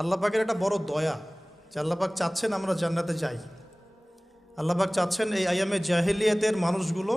আল্লাহ পাকের একটা বড় দয়া, যে আল্লাহ পাক চাচ্ছেন আমরা জান্নাতে যাই। আল্লাহ পাক চাচ্ছেন এই আয়ামে জাহেলিয়াতের মানুষগুলো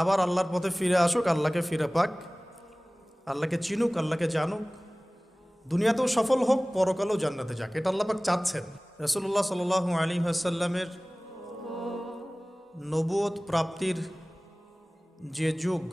আবার আল্লাহর পথে ফিরে আসুক, আল্লাহকে ফিরে পাক। আল্লাহকে চিনুক, আল্লাহকে জানুক। দুনিয়াতেও সফল হোক, পরকালেও জান্নাতে যাক। এটা আল্লাহ পাক চাচ্ছেন। রসুল্লাহ সাল আলী আসাল্লামের নবুয়ত প্রাপ্তির যে যুগ,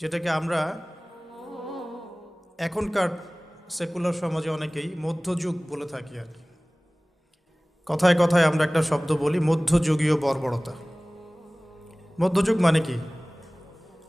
যেটাকে আমরা এখনকার সেকুলার সমাজে অনেকেই মধ্যযুগ বলে থাকি আর কি। কথায় কথায় আমরা একটা শব্দ বলি মধ্যযুগীয় বর্বরতা। মধ্যযুগ মানে কি?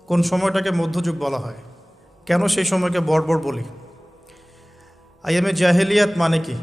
কোন সময়টাকে মধ্যযুগ বলা হয়? কেন সেই সময়কে বর্বর বলি? আইএমএ জাহেলিয়াত মানে কি?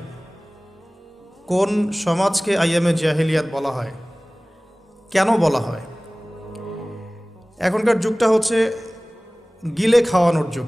কোন সমাজকে আইএমএ জাহেলিয়াত বলা হয়? কেন বলা হয়? এখনকার যুগটা হচ্ছে গিলে খাওয়ানোর যুগ।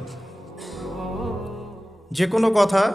যে কোনো কথা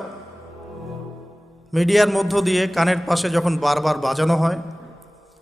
মিডিয়ার মধ্য দিয়ে কানের পাশে যখন বারবার বাজানো হয়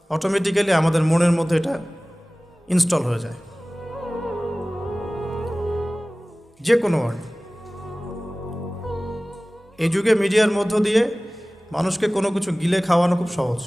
অটোমেটিক্যালি আমাদের মনের মধ্যে এটা ইনস্টল হয়ে যায়। যে কোনো ওয়ার্ড এই যুগে মিডিয়ার মধ্য দিয়ে মানুষকে কোনো কিছু গিলে খাওয়ানো খুব সহজ।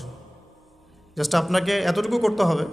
জাস্ট আপনাকে এতটুকু করতে হবে,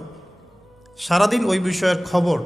সারাদিন ওই বিষয়ের খবর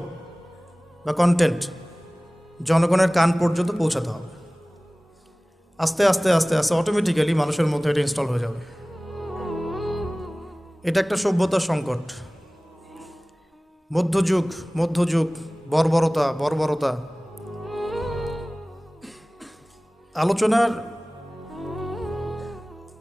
বা কন্টেন্ট জনগণের কান পর্যন্ত পৌঁছাতে হবে। আস্তে আস্তে আস্তে আস্তে অটোমেটিক্যালি মানুষের মধ্যে এটা ইনস্টল হয়ে যাবে। এটা একটা সভ্যতার সংকট। মধ্যযুগ মধ্যযুগ, বর্বরতা বর্বরতা। আলোচনার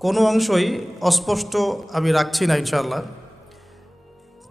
কোনো অংশই অস্পষ্ট আমি রাখছি না ইনশাল্লাহ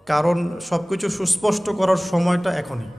কারণ সব কিছু সুস্পষ্ট করার সময়টা এখনই।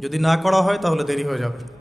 যদি না করা হয় তাহলে দেরি হয়ে যাবে।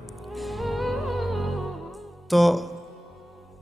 তো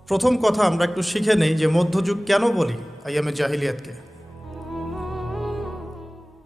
প্রথম কথা আমরা একটু শিখে নেই যে মধ্যযুগ কেন বলি আইয়ামে জাহিলিয়াতকে।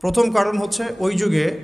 প্রথম কারণ হচ্ছে ওই যুগে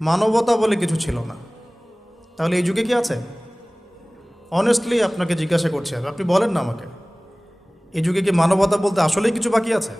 মানবতা বলে কিছু ছিল না। তাহলে এই যুগে কি আছে? অনেস্টলি আপনাকে জিজ্ঞাসা করছি আমি। আপনি বলেন না আমাকে। এই যুগে কি মানবতা বলতে আসলেই কিছু বাকি আছে?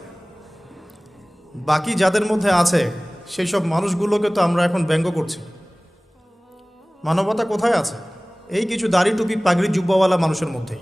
বাকি যাদের মধ্যে আছে, সেই সব মানুষগুলোকে তো আমরা এখন ব্যঙ্গ করছি। মানবতা কোথায় আছে? এই কিছু দাড়ি টুপি পাগড়ি জুব্বাওয়ালা মানুষের মধ্যেই।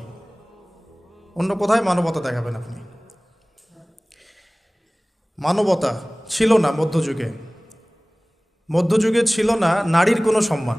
অন্য কোথায় মানবতা দেখাবেন আপনি? মানবতা ছিল না মধ্যযুগে। মধ্যযুগে ছিল না নারীর কোনো সম্মান।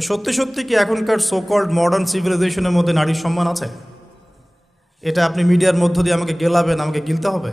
সত্যি সত্যি কি এখনকার সোকল্ড মডার্ন সিভিলাইজেশনের মধ্যে নারীর সম্মান আছে? এটা আপনি মিডিয়ার মধ্য দিয়ে আমাকে গেলাবেন, আমাকে গিলতে হবে?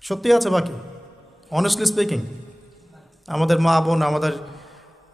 সত্যি আছে বাকি অনেস্টলি স্পিকিং আমাদের মা বোন আমাদের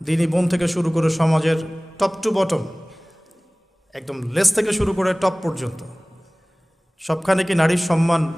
দিনী বোন থেকে শুরু করে সমাজের টপ টু বটম একদম লেস থেকে শুরু করে টপ পর্যন্ত, সবখানে কি নারীর সম্মান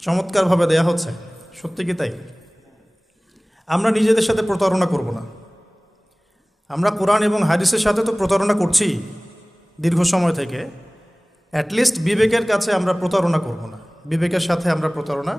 চমৎকারভাবে দেয়া হচ্ছে? সত্যি কি তাই? আমরা নিজেদের সাথে প্রতারণা করব না। আমরা কোরআন এবং হাদিসের সাথে তো প্রতারণা করছি দীর্ঘ সময় থেকে। অ্যাটলিস্ট বিবেকের কাছে আমরা প্রতারণা করব না। বিবেকের সাথে আমরা প্রতারণা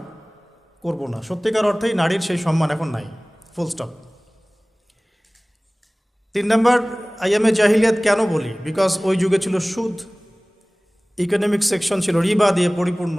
করব না। সত্যিকার অর্থেই নারীর সেই সম্মান এখন নাই। ফুল স্টপ তিন নম্বর আইএমএ জাহিলিয়াত কেন বলি? বিকজ ওই যুগে ছিল সুদ। ইকোনমিক সেকশন ছিল রিবা দিয়ে পরিপূর্ণ।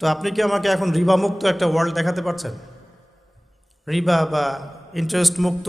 তো আপনি কি আমাকে এখন রিবা মুক্ত একটা ওয়ার্ল্ড দেখাতে পারছেন? রিবা বা ইন্টারেস্ট মুক্ত,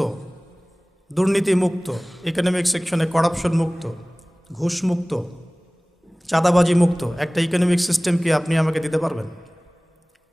দুর্নীতি মুক্ত ইকোনমিক সেকশনে করাপশন মুক্ত, ঘুষ মুক্ত, চাঁদাবাজি মুক্ত, একটা ইকোনমিক সিস্টেম কি আপনি আমাকে দিতে পারবেন?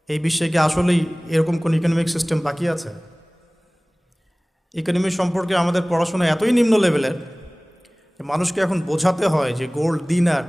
এই বিশ্বে কি আসলেই এরকম কোন ইকোনমিক সিস্টেম বাকি আছে? ইকোনমি সম্পর্কে আমাদের পড়াশোনা এতই নিম্ন লেভেলের মানুষকে এখন বোঝাতে হয় যে gold dinar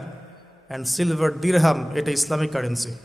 and silver dirham এটা ইসলামিক কারেন্সি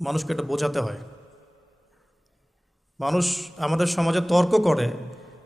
মানুষকে এটা বোঝাতে হয়। মানুষ আমাদের সমাজে তর্ক করে,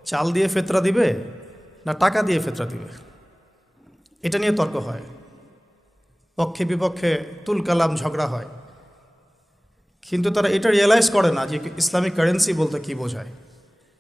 চাল দিয়ে ফেতরা দিবে না টাকা দিয়ে ফেতরা দিবে? এটা নিয়ে তর্ক হয়। পক্ষে বিপক্ষে তুল কালাম ঝগড়া হয়। কিন্তু তারা এটা রিয়েলাইজ করে না যে ইসলামিক কারেন্সি বলতে কি বোঝায়।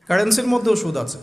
কারেন্সির মধ্যেও সুদ আছে।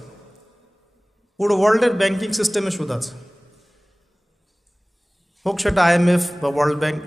পুরো ওয়ার্ল্ডের ব্যাংকিং সিস্টেমে সুদ আছে। হোক সেটা আইএমএফ বা ওয়ার্ল্ড ব্যাংক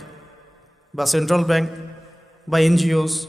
বা সেন্ট্রাল ব্যাংক বা এনজিওস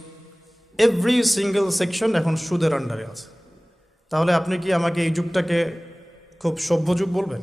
এভরি সিঙ্গেল সেকশন এখন সুদের আন্ডারে আছে। তাহলে আপনি কি আমাকে এই যুগটাকে খুব সভ্য যুগ বলবেন?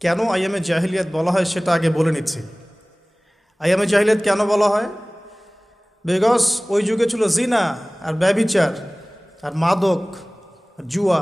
কেন আইএমএ জাহিলিয়াত বলা হয় সেটা আগে বলে নিচ্ছি। আইএমএ জাহিলিয়াত কেন বলা হয়? বিকজ ওই যুগে ছিল জিনা আর ব্যবিচার আর মাদক জুয়া।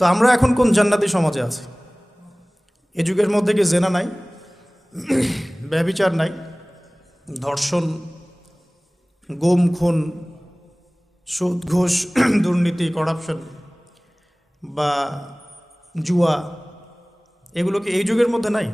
তো আমরা এখন কোন জান্নাতি সমাজে আছি? এ যুগের মধ্যে কি জেনা নাই? ব্যবিচার নাই? ধর্ষণ, গুম, খুন, সুদ, ঘুষ, দুর্নীতি করাপশন বা জুয়া, এগুলো কি এই যুগের মধ্যে নাই?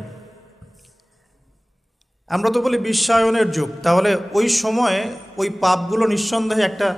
আমরা তো বলি বিশ্বায়নের যুগ। তাহলে ওই সময়ে ওই পাপগুলো নিঃসন্দেহে একটা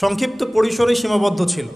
সংক্ষিপ্ত পরিসরে সীমাবদ্ধ ছিল।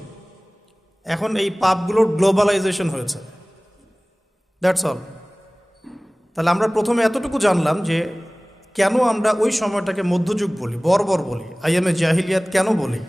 এখন এই পাপগুলোর গ্লোবালাইজেশন হয়েছে। দ্যাটস অল তাহলে আমরা প্রথমে এতটুকু জানলাম যে কেন আমরা ওই সময়টাকে মধ্যযুগ বলি, বর্বর বলি আইএমএ জাহিলিয়াত কেন বলি?